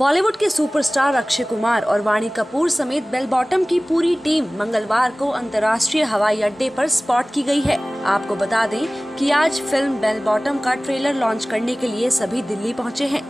बॉलीवुड के सुपरस्टार अक्षय कुमार और वाणी कपूर समेत बेल बॉटम की पूरी टीम मंगलवार को अंतर्राष्ट्रीय हवाई अड्डे पर स्पॉट की गई है। आपको बता दें कि आज फ़िल्म बेल बॉटम का ट्रेलर लॉन्च करने के लिए सभी दिल्ली पहुँचे हैं।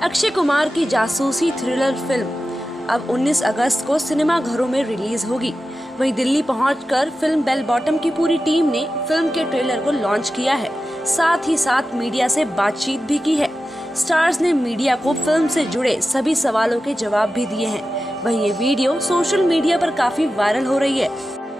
अक्षय कुमार की जासूसी थ्रिलर फ़िल्म अब 19 अगस्त को सिनेमा घरों में रिलीज़ होगी। वहीं दिल्ली पहुंचकर फ़िल्म बेल बॉटम की पूरी टीम ने फ़िल्म के ट्रेलर को लॉन्च किया है। साथ ही साथ मीडिया से बातचीत भी की है। स्टार्स ने मीडिया को फ़िल्म से जुड़े सभी सवालों के जवाब भी दिए हैं। वहीं ये वीडियो सोशल मीडिया पर काफ़ी वायरल हो रही है,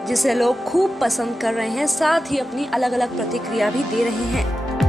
जिसे लोग खूब पसंद कर रहे हैं, साथ ही अपनी अलग अलग प्रतिक्रिया भी दे रहे हैं।